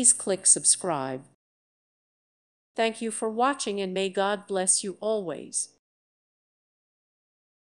Please click subscribe. Thank you for watching and may God bless you always.